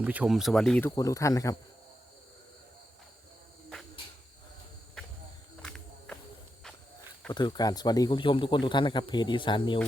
คุณผู้ชมสวัสดีทุกคนทุกท่านนะครับ ก็ถือกาสสวัสดีคุณผู้ชมทุกคนทุกท่านนะครับเพจอีสานนิว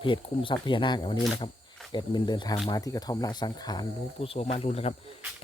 เพจคุ้มทรัพย์พญานาควันนี้นะครับแอดมินเดินทางมาที่กระท่อมละสังขารหลวงปู่โสมารุนนะครับ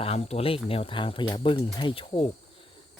ตามตัวเลขแนวทางพญาบึ้งให้โชค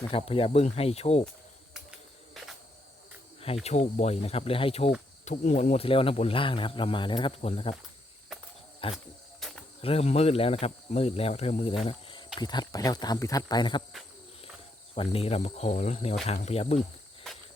นะครับพญาบึ้งให้โชค ให้โชคบ่อยนะครับหรือให้โชคทุกงวดงวดที่แล้วนะบนล่างนะครับ เรามาแล้วนะครับทุกคนนะครับ เริ่มมืดแล้วนะครับ มืดแล้วเริ่มมืดแล้วนะพิทัศน์ไปแล้วตามพิทัศน์ไปนะครับ วันนี้เรามาขอแนวทางพญาบึ้ง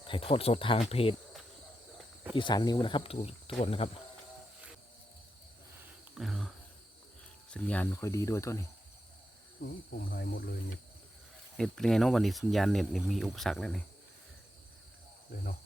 ถ่ายทอดสดทางเพจอีสานนิวนะครับ ทุกทุกคนนะครับอ้าวสัญญาณไม่ค่อยดีด้วยตัวนี้ปุ่มหายหมดเลยเน็ตเน็ตเป็นไงเนาะวันนี้สัญญาณเน็ตนี่มีอุปสรรคแล้วนี่เลยเนาะ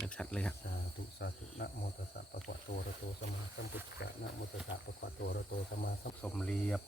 อุปสรรคเลยครับ สาธุสาธุนะโมตัสสะปะคะวะโตระโตสมมาสัมพุทธะนะโมตัสสะปะคะวะโตระโตสมมาสัมสมเรียบ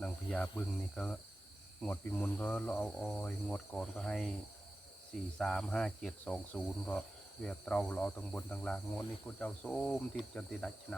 นางพญาบึงนี่ก็งวดปีมุนก็เราเอาออยงวดก่อนก็ให้สี่สามห้าเจ็ดสองศูนย์ก็เวียเตราเราเอาทั้งบนทั้งล่างงวดนี้ก็เจ้าส้มติดจนติดดัชน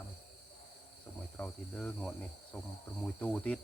ำสมัยเตราติดเด้องวดนี้สมประมุยตู้ติด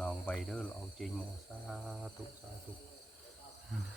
น้องใบเด้อเราเอาจริงหมสาธุสาธุ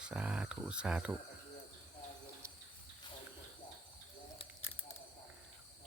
สาธุสาธุ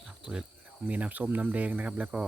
อะ เปิดมีน้ำส้มน้ำแดงนะครับ แล้วก็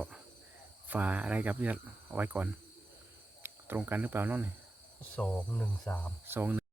ฝาอะไรครับที่เอาไว้ก่อน ตรงกันหรือเปล่าเน้องนี่สองหนึ่งสามสองหนึ่ง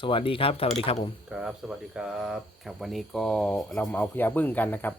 สวัสดีครับสวัสดีครับผมครับ สวัสดีครับครับ วันนี้ก็เรามาเอาพญาบึ้งกันนะครับ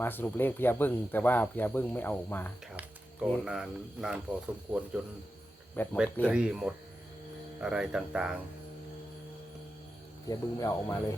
มาสรุปเลขพญาบึ้งแต่ว่าพญาบึ้งไม่เอาออกมาครับก็นานนานพอสมควรจนแบตหมแบดตเกเตลี้อยงรี่หมดอะไรต่างพญาบึ้งไม่เอาออกมาเลย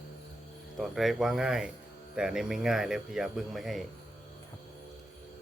ๆตอนแรกว่าง่าย แต่อันนี้ไม่ง่ายแล้วพยาบึ้งไม่ให้ครับ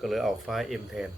ก็เลยเอาไฟล์เอ็มแทน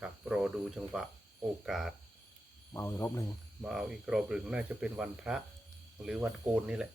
ครับรอดูจังหวะโอกาส มาเอาอีกรอบหนึ่งมาเอาอีกรอบหนึ่งน่าจะเป็นวันพระ หรือวันโกนนี่แหละ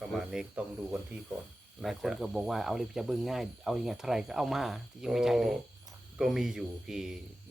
ประมาณนี้ต้องดูวันที่ก่อนหลาน่ายคนจะก็บอกว่าเอาเลขพญาบึ้งง่าย เอาอย่างไงเท่าไหร่ก็เอามาที่จริงไม่ใช่เลยก็มีอยู่พี่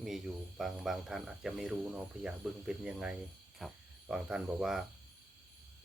มีอยู่บางบางท่านอาจจะไม่รู้เนาะพญาบึ้งเป็นยังไง ครับ บางท่านบอกว่า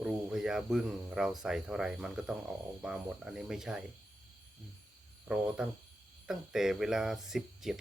รูพญาบึ้งเราใส่เท่าไหร่ มันก็ต้องเอาออกมาหมด อันนี้ไม่ใช่อืมรอตั้งตั้งแต่เวลาสิบเจ็ด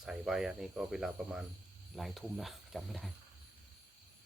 ใส่ไปอันนี้ก็เวลาประมาณหลายทุ่มนะจำไม่ได้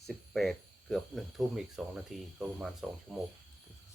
สิบแปดเกือบหนึ่งทุ่มอีกสองนาทีก็ประมาณสองชั่วโมง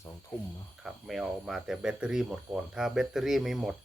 สองทุ่มเนาะครับไม่เอามาแต่แบตเตอรี่หมดก่อน ถ้าแบตเตอรี่ไม่หมด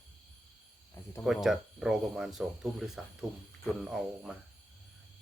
อาจจะต้องก็รอจะรอประมาณสองทุ่มหรือสามทุ่มจนเอาออกมา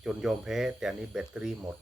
จนยอมแพ้ แต่อันนี้แบตเตอรี่หมด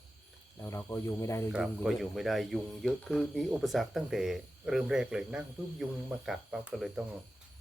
แล้วเราก็อยู่ไม่ได้เลยครัยุบงก็เยอยู่อะไม่ได้ยุงเยอะคือมีอุปสรรคตั้งแต่เริ่มแรกเลยนั่งปุ๊บยุงมากัดปั๊บก็เลยต้อง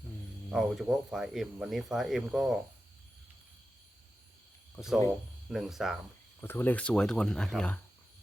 อืมเอาเฉพาะฝาเอ็มวันนี้ฝาเอ็มก็ก็สถือว่างหนึ่งสาม ก็ถือว่าเลขสวยทุกคนอะครับ เดี๋ยว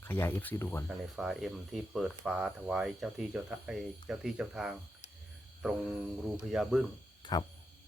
ขยายเอฟซีดูก่อนอันในฝาเอ็มที่เปิดฝาถวายเจ้าที่เจ้าทางไอ้เจ้าที่เจ้าทาง ตรงรูพญาบึ้งครับ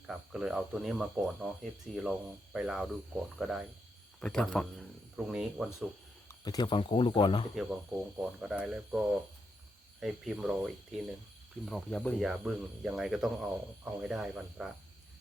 ครับก็เลยเอาตัวนี้มาก่อนเนาะเอฟซีลองไปลาวดูก่อนก็ได้ไปเที่ยวฝั่วังพรุ่งนี้วันศุกร์ไป เที่ยวฝั่งโค้งดูก่อนเนาะไปเที่ยวบางโกงก่อนก็ได้แล้วก็ให้พิมพ์รออีกทีหนึ่งพิมพ์รอพญาพบึ้งญาบึ้งยังไงก็ต้องเอาเอาให้ได้วันพระ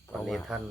เพวันราะว่า นี้ท่าน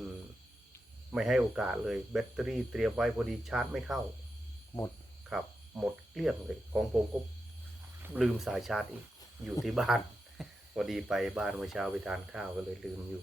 ไม่ให้โอกาสเลย แบตเตอรี่เตรียมไว้พอดีชาร์จไม่เข้า หมดครับ หมดเกลี้ยงเลย ของผมก็ลืมสายชาร์จอีก อยู่ที่บ้าน พอดีไปบ้านเมื่อเช้าไปทานข้าวก็เลยลืมอยู่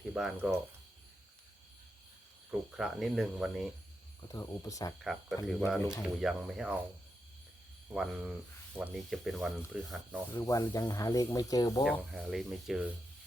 ที่บ้านก็กรุกคระนิดหนึ่งวันนี้ ก็ถือว่าอุปสรรคครับ ก็ถือว่าหลูกปู่ยังไม่ให้เอา วันวันนี้จะเป็นวันพฤหัสเนาะหรือว่ายังหาเลขไม่เจอบ่ยังหาเลขไม่เจอ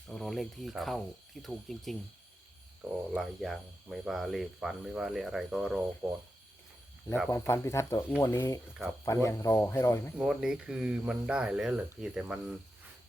ต้องรอเลขที่ครับเข้าที่ถูกจริงก็หลายอย่างไม่ว่าเลขฝันไม่ว่าเลขอะไรก็รอก่อนๆแล้วครับความฝันพิทัศน์ตัวงวดนี้ครับฝันยังรอให้รออีกไหมงวดนี้คือมันได้แล้วเหรอพี่แต่มัน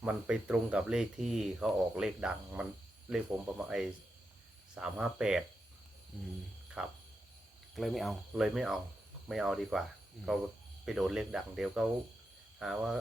มันไปตรงกับเลขที่เขาออกเลขดัง มันเลขผมประมาณไอ้สามห้าแปดอืมครับ เลยไม่เอา เลยไม่เอา ไม่เอาดีกว่าอืมเขาไปโดนเลขดังเดี๋ยวเขาหาว่า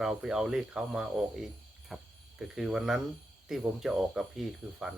เราไปเอาเลขเขามาออกอีกครับ ก็คือวันนั้นที่ผมจะออกกับพี่คือฝัน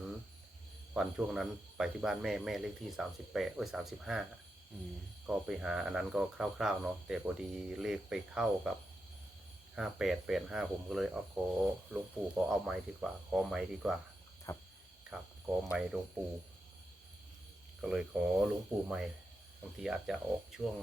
ฝันช่วงนั้นไปที่บ้านแม่แม่เลขที่สามสิบแปดโอ้ยสามสิบห้าอืมก็ไปหาอันนั้นก็คร่าวๆเนาะแต่พอดีเลขไปเข้ากับห้าแปดแปดห้าผมก็เลยเอาขอหลวงปู่ขอเอาไม้ดีกว่า ขอไม้ดีกว่า ครับ ครับขอไม้หลวงปู่ ก็เลยขอหลวงปู่ใหม่บางทีอาจจะออกช่วง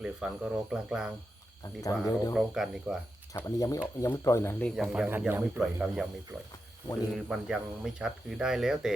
เลขฝันก็รอกลางๆดีกกลาว่างๆเดี๋ยวรอเดี๋ยวพร้อมกันดีกว่าครับอันนี้ยังไม่ออกยังไม่ปล่อยนะเลขยังความยังฝันยังไม่ปล่อยครับยังไม่ปล่อย วันคืนี้อมันยังไม่ชัดคือได้แล้วแต่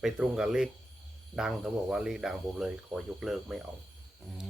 ไปตรงกับเลขดังเขาบอกว่าเลขดังผมเลย ขอยกเลิกไม่เอา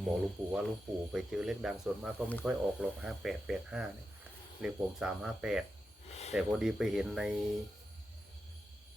บอกหลุงปู่ว่าหลุงปู่ไปเจอเลขดังส่วนมากก็ไม่ค่อยออกหรอกห้าแปดแปดห้าเนี่ยเลขผมสามห้าแปดแต่พอดีไปเห็นใน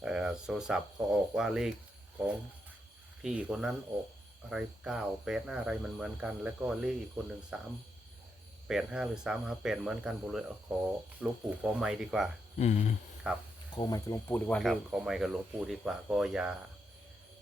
เอ่อโทรศัพท์เขาออกว่าเลข ของพี่คนนั้นออกอะไรเก้าแปดห้าอะไรมันเหมือนกัน แล้วก็เลขอีกคนหนึ่งสามแปดห้าหรือสามห้าแปดเหมือนกันผมเลยเอาขอหลุงปู่ขอไม่ดีกว่า อืมครับโคใหม่จะลงปูดีกว่าคเลรับยขอไม่กับหลวงปู่ดีกว่าก็อย่า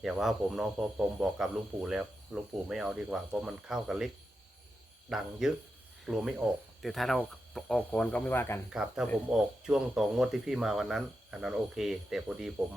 อย่าว่าผมเนาะเพราะผมบอกกับหลวงปู่แล้วหลวงปู่ไม่เอาดีกว่าเพราะมันเข้ากับเลขดังเยอะกลัวไม่ออกแต่ถ้าเราออกก่อนก็ไม่ว่ากัน ครับ ถ้าผมออกช่วงต่องวดที่พี่มาวันนั้น อันนั้นโอเค แต่พอดีผม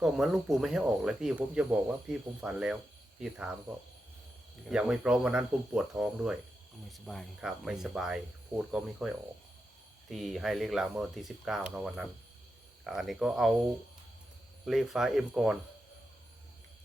ก็เหมือนหลุงปู่ไม่ให้ออกแล้วพี่ผมจะบอกว่าพี่ผมฝันแล้ว พี่ถามก็ ยังไม่พร้อมวันนั้นผมปวดท้องด้วย ไม่สบายครับ ไม่สบาย พูดก็ไม่ค่อยออก ที่ให้เลขลาเมื่อวันที่สิบเก้านะวันนั้น อันนี้ก็เอาเลขฟ้าเอ็มก่อน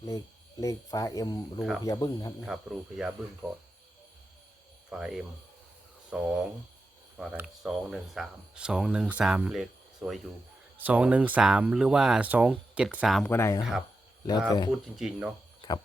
เลขเลขฟ้าเอ็มรูครับพญาบึ้งนะครับครับ รูพญาบึ้งก่อนฟ้าเอ็มสองอะไรสองหนึ่งสามสองหนึ่งสามเลขสวยอยู่ สองหนึ่งสามหรือว่าสองเจ็ดสามก็ได้นะครับแล้วแต่ ถ้าพูดจริง ๆ เนาะครับ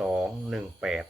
สองหนึ่งแปด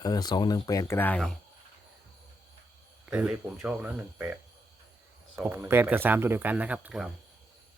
เออสองหนึ่งแปดก็ได้ครับ แต่เลขผมชอบนะหนึ่งแปดสอหงกหนึ่งแปดกับสามตัวเดียวกันนะครับทุกคครันบ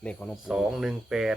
เลขของหลวงสปู่องหนึ่งแปด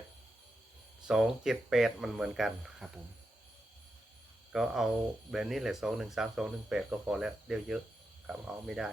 สองเจ็ดแปดมันเหมือนกัน ครับผมก็เอาแบบนี้แหละสองหนึ่งสามสองหนึ่งแปดก็พอแล้วเดี๋ยวเยอะครับเอาไม่ได้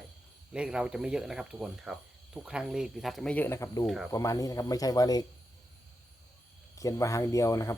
เลขเราจะไม่เยอะนะครับทุกคน ครับ ทุกครั้งเลขพิทัศน์จะไม่เยอะนะครับ ดูครับ ประมาณนี้นะครับ ไม่ใช่ว่าเลข เขียนว่าหางเดียวนะครับ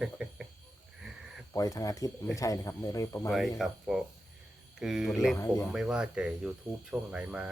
ปล่อยทางอาทิตย์ไม่ใช่นะครับ ไม่เลยประมาณไม่นี้ ครับเพราะคือตัวเดียวเลขผมหางเดียว ไม่ว่าแต่ YouTube ช่องไหนมา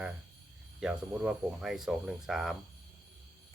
อย่างสมมุติว่าผมให้สองหนึ่งสาม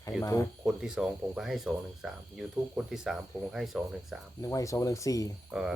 ใครมา YouTube คนที่สองผมก็ให้สองหนึ่งสาม YouTube คนที่สามผมก็ให้สองหนึ่งสามนึกว่าสองหนึ่งสี่เออ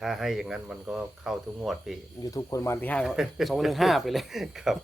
ถ้าให้อย่างนั้นมันก็เข้าทุกงวดพี่ยูทูบคนมาที่ห้าสองหนึ่งห้าไปเลย ครับ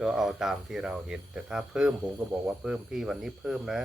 ก็เอาตามที่เราเห็น แต่ถ้าเพิ่มผมก็บอกว่าเพิ่มพี่วันนี้เพิ่มนะ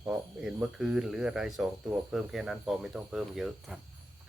เพราะเห็นเมื่อคืนหรืออะไรสองตัวเพิ่มแค่นั้นพอไม่ต้องเพิ่มเยอะครับ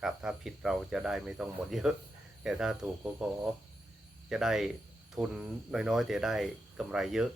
ครับถ้าผิดเราจะได้ไม่ต้องหมดเยอะ แต่ถ้าถูกก็พอจะได้ทุนน้อยๆแต่ได้กำไรเยอะ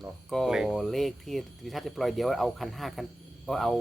เนาะก็เลขเลขที่พิทัศน์จะปล่อยเดี๋ยวเอาคันห้าคันก็เอา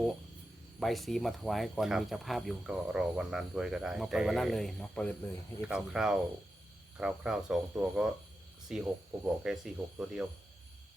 ใบซีมาถวายก่อนครับ มีเจ้าภาพอยู่ ก็รอวันนั้นด้วยก็ได้มาปล่อยวันนั้นเลยเนาะเปิดเลยให้เอฟคร่าวซีคร่าวคร่าวคร่าวๆสองตัวก็สี่หกผมบอกแค่สี่หกตัวเดียว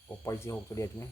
ผมปล่อยซีหกตัวเดียวใช่ไหม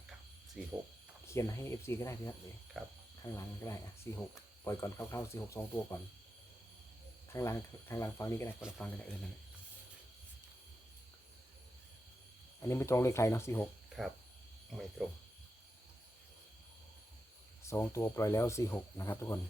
สี่หกเขียนให้เอฟซีก็ได้พิทัศน์เลยครับ ข้างหลังก็ได้อะซีหกปล่อยก่อนคร่าวๆซีหกสองตัวก่อน ข้างหลังข้างหลังฟังนี้ก็ได้คนละฟังก็ได้เออนั่นแหละอันนี้ไม่ตรงเลขใครเนาะซีหกครับ ไม่ตรง สองตัวปล่อยแล้วซีหกนะครับทุกคน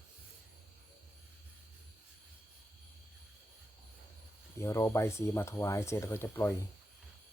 เดี๋ยวรอใบซีมาถวายเสร็จแล้วก็จะปล่อย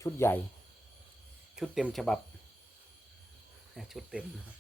ชุดใหญ่ ชุดเต็มฉบับอะชุดเต็มนะครับ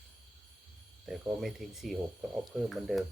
แต่ก็ไม่ทิ้งสี่หกก็เอาเพิ่มเหมือนเดิม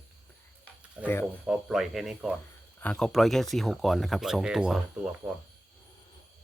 อันแต่นี้ผมขอปล่อยแค่นี้ก่อนอ่าก็ปล่อยแค่ซีหกก่อนนะครับปล่ยสองแค่ตัวสองตัวก่อน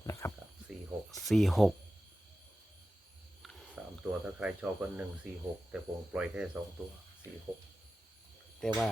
นะครับครับสี่หกสี่หกสาม ตัว ถ้าใครชอบก็หนึ่งสี่หกแต่ผมปล่อยแค่สองตัวสี่หกแต่ว่า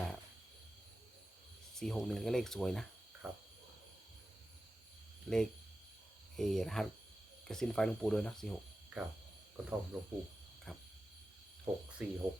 สี่หกหนึ่งก็เลขสวยนะ ครับ เลขเอรหัสกระสินไฟหลวงปู่ด้วยนะสี่หกครับก็ท่อมหลวงปู่ครับหกสี่หก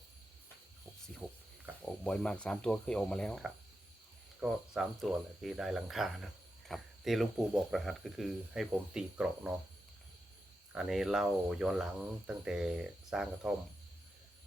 หกสี่หกครับออกบ่อยมากสามตัวเคยออกมาแล้วครับ ก็สามตัวแหละที่ได้หลังคานะครับที่หลวงปู่บอกรหัสก็คือให้ผมตีเกราะเนาะ อันนี้เล่าย้อนหลังตั้งแต่สร้างกระท่อม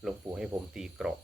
หลวงปู่ให้ผมตีเกราะ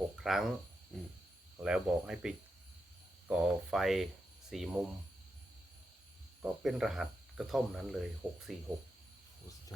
หกครั้งอืมแล้วบอกให้ไปก่อไฟสี่มุม ก็เป็นรหัสกระท่อมนั้นเลยหกสี่หก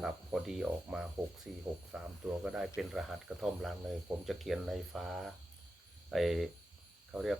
ครับพอดีออกมาหกสี่หกสามตัวก็ได้เป็นรหัสกระท่อมหลังเลย ผมจะเขียนในฟ้าไอเขาเรียก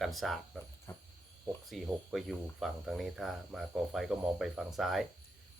กันศาสตร์นะครับหกสี่หกก็อยู่ฝั่งทางนี้ถ้ามาก่อไฟก็มองไปฝั่งซ้าย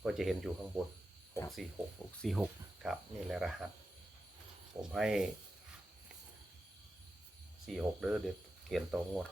ก็จะเห็นอยู่ข้างบนหกสี่หกหกสี่หกครับ นี่แหละรหัส ผมให้สี่หกเด้อเดี๋ยวเขียนตรงงวด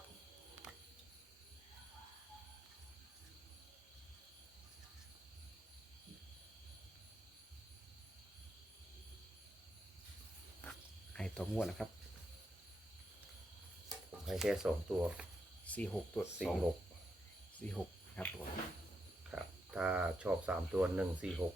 ให้ตัวงวดนะครับผมให้แค่สองตัวสี่หกตัวสี่หกสี่หกครับตัวครับ ถ้าชอบสามตัวหนึ่งสี่หก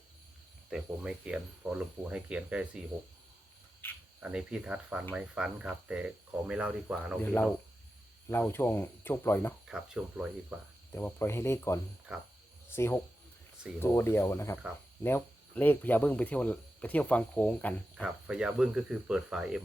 แต่ผมไม่เขียนเพอหลวงปู่ให้เขียนแค่สี่หกอันนี้พี่ทัดฟันไหมฟันครับ แต่ขอไม่เล่าดีกว่าเนาะเดี๋ยวพี่เราเนาะเล่าช่วงช่วงปล่อยเนาะครับช่วงปล่อยดีกว่าแต่ว่าปล่อยให้เลขก่อนครับสี่หกสี่ตัวเดียวนะครับ ครับ แล้วเลขพญาบึ้งไปเที่ยวไปเที่ยวฟังโค้งกัน ครับพญาบึ้งก็คือเปิดฝาเอ็ม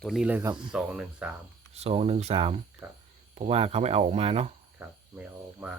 ตัวนี้เลยครับสองหนึ่งสามสองหนึ่งสามครับ เพราะว่าเขาไม่เอาออกมาเนาะครับไม่เอาออกมา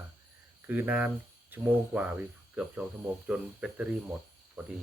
คือนาน ชั่วโมงกว่าพี่เกือบสองชั่วโมงจนแบตเตอรี่หมดพอดี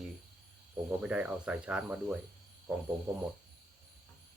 ผมก็ไม่ได้เอาสายชาร์จมาด้วยกล่องผมก็หมด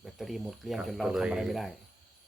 แบตเตอรี่หมดเกลี้ยงครับจนเราก็เลยทำอะไรไม่ได้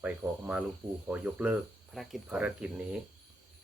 ไปขอเข้ามาหลุงปู่ขอยกเลิกภารกิจก่อนภารกิจนี้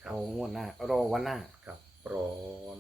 ครับ เอางวดหน้ารอวันหน้า ครับรอ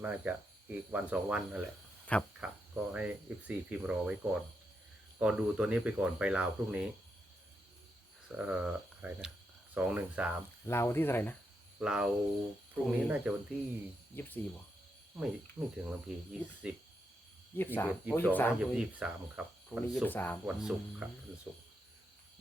น่าจะอีกวันสองวันนั่นแหละครับ ครับ ก็ให้ FC พิมพ์รอไว้ก่อนก่อนดูตัวนี้ไปก่อนไปลาวพรุ่งนี้ เอ่ออะไรนะสองหนึ่งสามเราวันที่เท่าไหร่นะ ลาวพรุ่งนี้พรุ่งนี้น่าจะวันที่ยี่สิบสี่บ่ไม่ไม่ถึงลำพียี่สิบยี่สิบสามยี่โอ้สิยี่บสิสบองสามยี่สิบสามครับพรุ่งนี้วัศุกร์23วันศุกร์ครับอืมวันศุกร์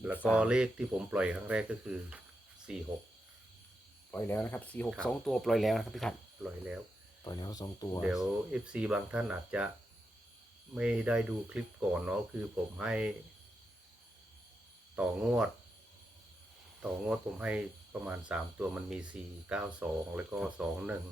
แล้วก็เลขที่ผมปล่อยครั้งแรกก็คือสี่หกปล่อยแล้วนะครับสี่หกครับสองตัวปล่อยแล้วนะครับพี่ทัศน์ปล่อยแล้ว ปล่อยแล้วสองตัว เดี๋ยว FC บางท่านอาจจะไม่ได้ดูคลิปก่อนเนาะคือผมให้ ต่องวด ต่องวดผมให้ ประมาณสามตัวมันมีสี่เก้าสองแล้วก็สองหนึ่ง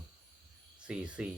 สี่สี่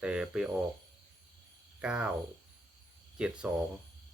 แต่ไปออกเก้าเจ็ดสอง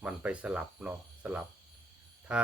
มันไปสลับเนาะสลับ ถ้า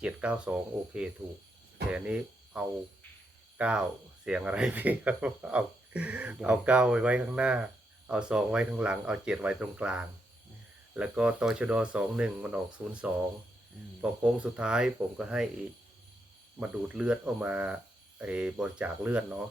เจ็ดเก้าสองโอเคถูก แต่อันนี้เอาเก้าเสียงอะไรพี่เอาเอาเก้าไว้ไว้ข้างหน้า เอาสองไว้ข้างหลัง เอาเจ็ดไว้ตรงกลาง แล้วก็ตชดสองหนึ่งมันออกศูนย์สองอืมพอโค้งสุดท้ายผมก็ให้อีก มาดูดเลือดออกมาไอ้บริจาคเลือดเนาะ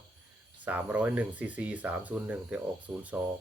สามร้อยหนึ่งซีซีสามศูนย์หนึ่งแต่ออกศูนย์สอง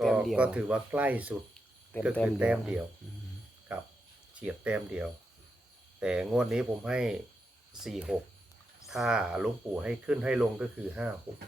ก็ก็ถือว่าใกล้สุดก็คือแต้มเดียวอืมครับเฉียดแต้มเดียว แต่งวดนี้ผมให้สี่หกถ้าหลุงปู่ให้ขึ้นให้ลงก็คือห้าหก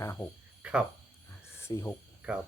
ห้าหกครับ สี่หกครับ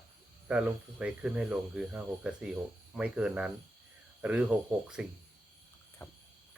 ถ้าหลุงปู่ให้ขึ้นให้ลงคือห้าหกกับสี่หกไม่เกินนั้น หรือหกหกสี่ครับ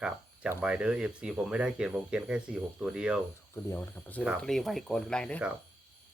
ครับจำไว้เด้อเอฟซีผมไม่ได้เขียนผมเขียนแค่สี่หกตัวเดียว ตัวเดียวนะครับซื้อคลรัอบตเตอรี่ไว้ก่อนก็ได้เด้อครับ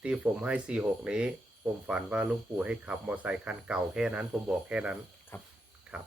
ที่ผมให้สี่หกนี้ ผมฝันว่าหลุงปู่ให้ขับมอเตอร์ไซค์คันเก่าแค่นั้น ผมบอกแค่นั้นครับ ครับ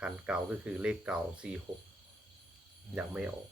คันเก่าก็คือเลขเก่าสี่หกยังไม่ออก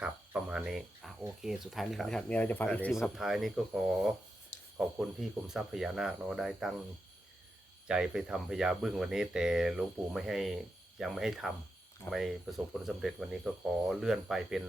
ครับประมาณนี้ อะโอเค สุดท้ายนี้คครัรับบพี่ทัศน์มีอะไรจะฝากอัอีนกนี้ทีไหมคสุรับดท้ายนี้ก็ขอขอบคุณพี่กรมทรัพย์พญานาคเนาะได้ตั้งใจไปทำพญาบึ้งวันนี้ แต่หลวงปู่ไม่ให้ ยังไม่ให้ทำไม่ประสบผลสำเร็จวันนี้ก็ขอเลื่อนไปเป็น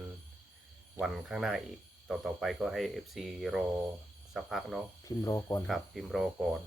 วันข้างหน้าอีก ต่อต่อไปก็ให้ FC รอสักพักเนาะพิมพ์รอก่อนครับพิมพ์รอก่อน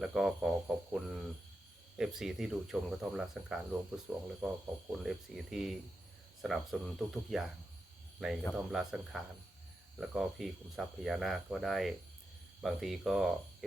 แล้วก็ขอขอบคุณ FC ที่ดูชมกระท่อมรักสังขารหลวงปู่สวง แล้วก็ขอบคุณ FC ที่สนับสนุนทุก ๆอย่างในกระท่อมรักสังขาร แล้วก็พี่คุมทรัพย์พญานาคก็ได้ บางทีก็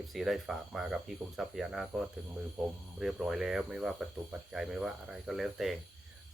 FC ได้ฝากมากับพี่คุมทรัพย์พญานาคก็ถึงมือผมเรียบร้อยแล้ว ไม่ว่าประตูปัจจัยไม่ว่าอะไรก็แล้วแต่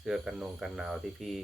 เสื้อกันนงกันหนาวที่พี่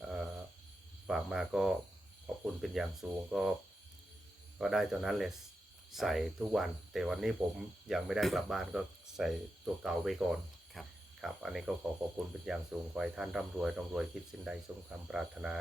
เอ่อฝากมาก็ขอบคุณเป็นอย่างสูงก็ ก็ได้ตอนนั้นเลยใส่ทุกวัน แต่วันนี้ผมยังไม่ได้กลับบ้านก็ใส่ตัวเก่าไปก่อนครับครับ อันนี้ก็ขอขอบคุณเป็นอย่างสูงขอให้ท่านร่ำรวยร่ำรวยคิดสิ่งใดสมความปรารถนา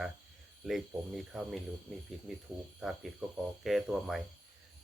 เลขผมมีเข้ามีหลุดมีผิดมีถูก ถ้าผิดก็ขอแก้ตัวใหม่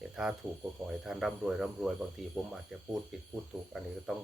แต่ถ้าถูกก็ขอให้ท่านร่ำรวยร่ำรวยบางทีผมอาจจะพูดผิดพูดถูก อันนี้ก็ต้อง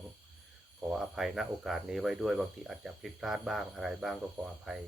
ขออภัยณโอกาสนี้ไว้ด้วยบางทีอาจจะผิดพลาดบ้างอะไรบ้างก็ขออภัย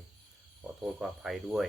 ขอโทษก็อภัยด้วย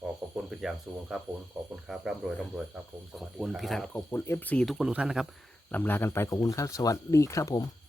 ขอขอบคุณเป็นอย่างสูงครับผมขอบคุณครับร่ำรวยร่ำรวยครับผมสขอวับสดีคุณครับพี่ทัศน์ขอบคุณ FC ทุกคนทุกท่านนะครับลำลากันไปขอบคุณครับ สวัสดีครับผม